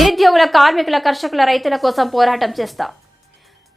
నిరుద్యోగుల కార్మికుల కర్షకుల రైతుల కోసం పోరాటం చేస్తా.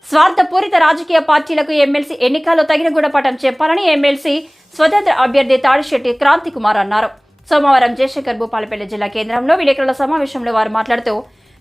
స్వార్థపూరిత రాజకీయ పార్టీలకు ఎమ్మెల్సీ ఎన్నికల్లో తగిన గుణపాఠం చెప్పాలని ఎమ్మెల్సీ స్వతంత్ర అభ్యర్థి తాడిశెట్టి క్రాంతి కుమార్ అన్నారు. సోమవారం జయశంకర్ భూపాలపల్లి జిల్లా కేంద్రంలో విలేకరుల సమావేశంలో వారు మాట్లాడుతూ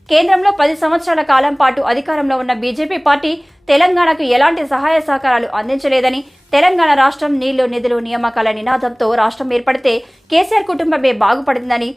కేంద్రంలో పది సంవత్సరాల కాలం పాటు అధికారంలో ఉన్న బీజేపీ పార్టీ తెలంగాణకు ఎలాంటి సహాయ సహకారాలు అందించలేదని తెలంగాణ రాష్ట్రం నీళ్ళు నిధులు నియామకాల నినాదంతో రాష్ట్రం ఏర్పడితే కేసీఆర్ కుటుంబమే బాగుపడుతుందని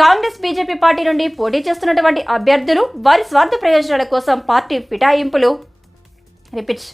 కాంగ్రెస్ బీజేపీ పార్టీ నుండి పోటీ చేస్తున్నటువంటి అభ్యర్థులు వారి స్వార్థ ప్రయోజనాల కోసం పార్టీ ఫిటాయింపులు రిపీట్స్.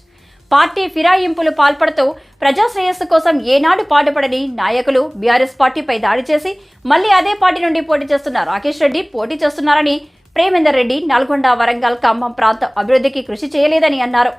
పార్టీ ఫిరాయింపులు పాల్పడుతూ ప్రజా శ్రేయస్సు కోసం ఏనాడు పాటుపడని నాయకులు బీఆర్ఎస్ పార్టీపై దాడి చేసి మళ్ళీ అదే పార్టీ నుండి పోటీ చేస్తున్న రాకేష్ రెడ్డి పోటీ చేస్తున్నారని ప్రేమేందర్ రెడ్డి నల్గొండ వరంగల్ ఖమ్మం ప్రాంతం అభివృద్ధికి కృషి చేయలేదని అన్నారు.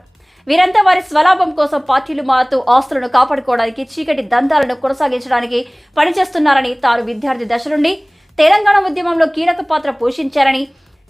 వీరంతా వారి స్వలాభం కోసం పార్టీలు మారుతూ ఆస్తులను కాపాడుకోవడానికి చీకటి దందాలను కొనసాగించడానికి పనిచేస్తున్నారని తాను విద్యార్థి దశ నుండి తెలంగాణ ఉద్యమంలో కీలక పాత్ర పోషించారని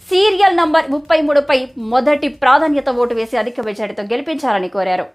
సీరియల్ నంబర్ ముప్పై మూడుపై మొదటి ప్రాధాన్యత ఓటు వేసి అధిక మెజారిటీతో గెలిపించాలని కోరారు.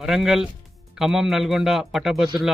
వరంగల్ ఖమ్మం నల్గొండ పట్టభద్రుల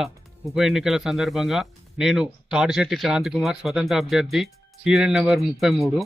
ఉప ఎన్నికల సందర్భంగా నేను తాడిశెట్టి క్రాంతికుమార్ స్వతంత్ర అభ్యర్థి సీరియల్ నెంబర్ ముప్పై మూడు.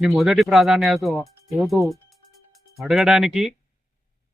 మీ మొదటి ప్రాధాన్యత ఓటు అడగడానికి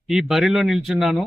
ఈ బరిలో నిల్చున్నాను.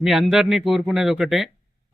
మీ అందరినీ కోరుకునేది ఒకటే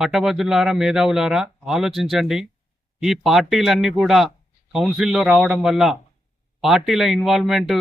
పట్టభద్రులారా మేధావులారా ఆలోచించండి. ఈ పార్టీలన్నీ కూడా కౌన్సిల్లో రావడం వల్ల పార్టీల ఇన్వాల్వ్మెంట్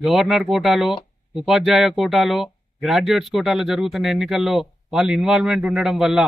గవర్నర్ కోటాలో ఉపాధ్యాయ కోటాలో గ్రాడ్యుయేట్స్ కోటాలో జరుగుతున్న ఎన్నికల్లో వాళ్ళ ఇన్వాల్వ్మెంట్ ఉండడం వల్ల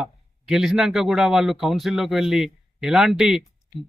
గెలిచినాక కూడా వాళ్ళు కౌన్సిల్లోకి వెళ్ళి ఎలాంటి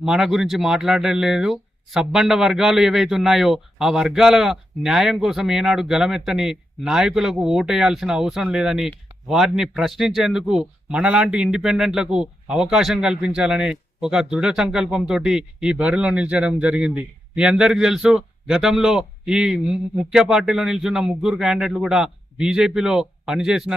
మన గురించి మాట్లాడలేదు సబ్బండ వర్గాలు ఏవైతే ఉన్నాయో ఆ వర్గాల న్యాయం కోసం ఏనాడు గలమెత్తని నాయకులకు ఓటేయాల్సిన అవసరం లేదని వారిని ప్రశ్నించేందుకు మనలాంటి ఇండిపెండెంట్లకు అవకాశం కల్పించాలనే ఒక దృఢ సంకల్పంతో ఈ బరిలో నిలిచడం జరిగింది. మీ అందరికీ తెలుసు గతంలో ఈ ము- ముఖ్య పార్టీలో నిల్చున్న ముగ్గురు క్యాండిడేట్లు కూడా బీజేపీలో పనిచేసిన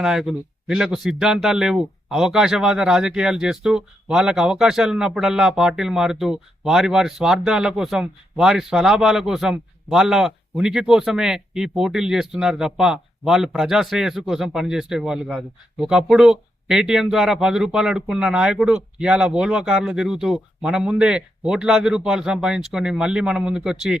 నాయకులు. వీళ్ళకు సిద్ధాంతాలు లేవు. అవకాశవాద రాజకీయాలు చేస్తూ వాళ్ళకు అవకాశాలు ఉన్నప్పుడల్లా పార్టీలు మారుతూ వారి వారి స్వార్థాల కోసం వారి స్వలాభాల కోసం వాళ్ళ ఉనికి కోసమే ఈ పోటీలు చేస్తున్నారు తప్ప వాళ్ళు ప్రజాశ్రేయస్సు కోసం పనిచేసే వాళ్ళు కాదు. ఒకప్పుడు పేటీఎం ద్వారా పది రూపాయలు అడుక్కున్న నాయకుడు ఇవాళ వోల్వా కార్లు తిరుగుతూ మన ముందే ఓట్లాది రూపాయలు సంపాదించుకొని మళ్ళీ మన ముందుకు వచ్చి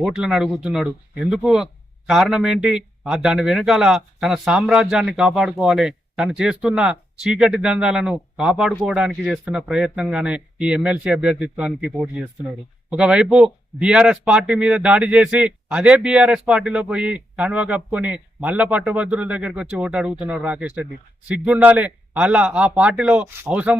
ఓట్లను అడుగుతున్నాడు. ఎందుకు? కారణం ఏంటి? ఆ దాని వెనుకాల తన సామ్రాజ్యాన్ని కాపాడుకోవాలి తను చేస్తున్న చీకటి దందాలను కాపాడుకోవడానికి చేస్తున్న ప్రయత్నంగానే ఈ ఎమ్మెల్సీ అభ్యర్థిత్వానికి పోటీ చేస్తున్నాడు. ఒకవైపు బీఆర్ఎస్ పార్టీ మీద దాడి చేసి అదే బీఆర్ఎస్ పార్టీలో పోయి కండువా కప్పుకొని మల్ల పట్టుభద్రుల దగ్గరికి వచ్చి ఓటు అడుగుతున్నాడు రాకేష్ రెడ్డి. సిగ్గుండాలి. అలా ఆ పార్టీలో అవసరం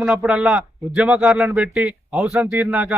ఉన్నప్పుడల్లా ఉద్యమకారులను పెట్టి అవసరం తీరినాక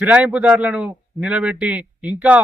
ఫిరాయింపుదారులను నిలబెట్టి ఇంకా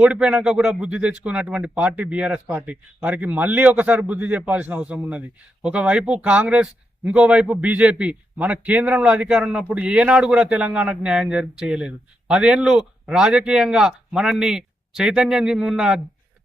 ఓడిపోయినాక కూడా బుద్ధి తెచ్చుకున్నటువంటి పార్టీ బీఆర్ఎస్ పార్టీ. వారికి మళ్ళీ ఒకసారి బుద్ధి చెప్పాల్సిన అవసరం ఉన్నది. ఒకవైపు కాంగ్రెస్ ఇంకోవైపు బీజేపీ. మన కేంద్రంలో అధికారం ఉన్నప్పుడు ఏనాడు కూడా తెలంగాణకు న్యాయం జరి చేయలేదు. పదేళ్ళు రాజకీయంగా మనల్ని చైతన్యం ఉన్న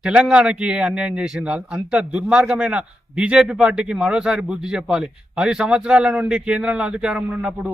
తెలంగాణకి అన్యాయం చేసింది. అంత దుర్మార్గమైన బీజేపీ పార్టీకి మరోసారి బుద్ధి చెప్పాలి. పది సంవత్సరాల నుండి కేంద్రంలో అధికారంలో ఉన్నప్పుడు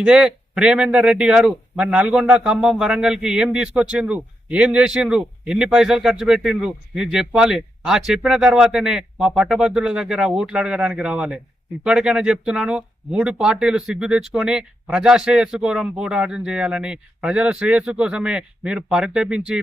ఇదే ప్రేమేందర్ రెడ్డి గారు మరి నల్గొండ ఖమ్మం వరంగల్కి ఏం తీసుకొచ్చిండ్రు? ఏం చేసిండ్రు? ఎన్ని పైసలు ఖర్చు పెట్టిండ్రు? మీరు చెప్పాలి. ఆ చెప్పిన తర్వాతనే మా పట్టభద్రుల దగ్గర ఓట్లు అడగడానికి రావాలి. ఇప్పటికైనా చెప్తున్నాను మూడు పార్టీలు సిగ్గు తెచ్చుకొని ప్రజా శ్రేయస్సు కోసం పోరాటం చేయాలని ప్రజల శ్రేయస్సు కోసమే మీరు పరితపించి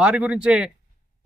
వారి గురించే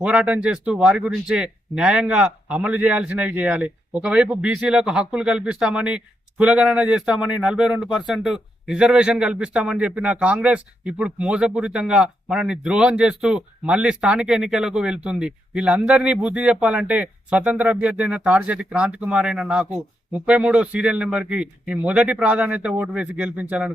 పోరాటం చేస్తూ వారి గురించే న్యాయంగా అమలు చేయాల్సినవి చేయాలి. ఒకవైపు బీసీలకు హక్కులు కల్పిస్తామని కులగణన చేస్తామని నలభై రెండు పర్సెంట్ రిజర్వేషన్ కల్పిస్తామని చెప్పిన కాంగ్రెస్ ఇప్పుడు మోసపూరితంగా మనల్ని ద్రోహం చేస్తూ మళ్ళీ స్థానిక ఎన్నికలకు వెళ్తుంది. వీళ్ళందరినీ బుద్ధి చెప్పాలంటే స్వతంత్ర అభ్యర్థి అయిన తాడిశెట్టి క్రాంతి కుమార్ అయిన నాకు ముప్పై మూడో సీరియల్ నెంబర్కి మీ మొదటి ప్రాధాన్యత ఓటు వేసి గెలిపించాలని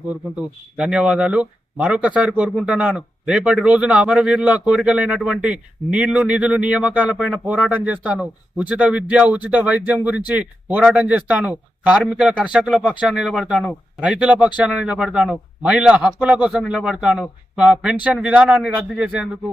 కోరుకుంటూ ధన్యవాదాలు. మరొకసారి కోరుకుంటున్నాను. రేపటి రోజున అమరవీరుల కోరికలైనటువంటి నీళ్ళు నిధులు నియామకాలపైన పోరాటం చేస్తాను. ఉచిత విద్య ఉచిత వైద్యం గురించి పోరాటం చేస్తాను. కార్మికుల కర్షకుల పక్షాన నిలబడతాను రైతుల పక్షాన నిలబడతాను మహిళా హక్కుల కోసం నిలబడతాను పెన్షన్ విధానాన్ని రద్దు చేసేందుకు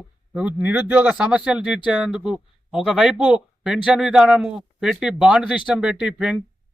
నిరుద్యోగ సమస్యలు తీర్చేందుకు ఒకవైపు పెన్షన్ విధానము పెట్టి బాండ్ సిస్టమ్ పెట్టి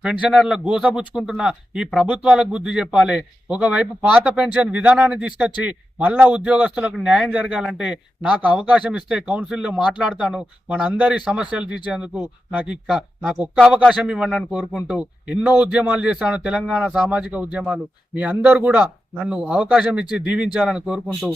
పెన్షనర్లకు పెన్షనర్ల గోసబుచ్చుకుంటున్న ఈ ప్రభుత్వాలకు బుద్ధి చెప్పాలి. ఒకవైపు పాత పెన్షన్ విధానాన్ని తీసుకొచ్చి మళ్ళా ఉద్యోగస్తులకు న్యాయం జరగాలంటే నాకు అవకాశం ఇస్తే కౌన్సిల్లో మాట్లాడతాను. మనందరి సమస్యలు తీర్చేందుకు నాకు ఇక్క నాకు ఒక్క అవకాశం ఇవ్వండి అని కోరుకుంటూ ఎన్నో ఉద్యమాలు చేశాను. తెలంగాణ సామాజిక ఉద్యమాలు. మీ అందరూ కూడా నన్ను అవకాశం ఇచ్చి దీవించాలని కోరుకుంటూ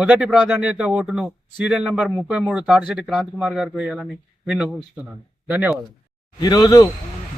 మొదటి ప్రాధాన్యత ఓటును సీరియల్ నెంబర్ ముప్పై మూడు తాడిశెట్టి క్రాంతి కుమార్ గారికి వేయాలని విన్నవిస్తున్నాను. ధన్యవాదాలు. ఈరోజు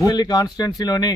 భూమిల్లి కాన్స్టిట్యున్సీలోని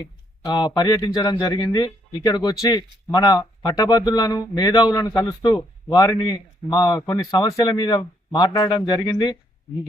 పర్యటించడం జరిగింది. ఇక్కడికి వచ్చి మన పట్టభద్రులను మేధావులను కలుస్తూ వారిని మా కొన్ని సమస్యల మీద మాట్లాడడం జరిగింది.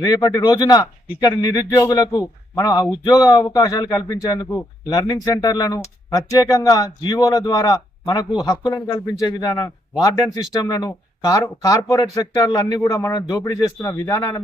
రేపటి రోజున ఇక్కడ నిరుద్యోగులకు మనం ఆ ఉద్యోగ అవకాశాలు కల్పించేందుకు లెర్నింగ్ సెంటర్లను ప్రత్యేకంగా జీవోల ద్వారా మనకు హక్కులను కల్పించే విధానం వార్డెన్ సిస్టంలను కార్ కార్పొరేట్ సెక్టార్లు అన్నీ కూడా మనం దోపిడీ చేస్తున్న విధానాల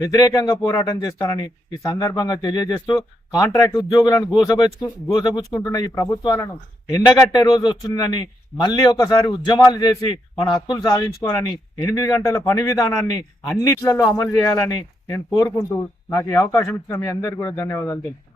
వ్యతిరేకంగా పోరాటం చేస్తానని ఈ సందర్భంగా తెలియజేస్తూ కాంట్రాక్ట్ ఉద్యోగులను గోసబుచ్చుకు గోసబుచ్చుకుంటున్న ఈ ప్రభుత్వాలను ఎండగట్టే రోజు వస్తుందని మళ్ళీ ఒకసారి ఉద్యమాలు చేసి మన హక్కులు సాధించుకోవాలని ఎనిమిది గంటల పని విధానాన్ని అన్నిట్లలో అమలు చేయాలని నేను కోరుకుంటూ నాకు ఈ అవకాశం ఇచ్చిన మీ అందరికీ కూడా ధన్యవాదాలు తెలుపుతాను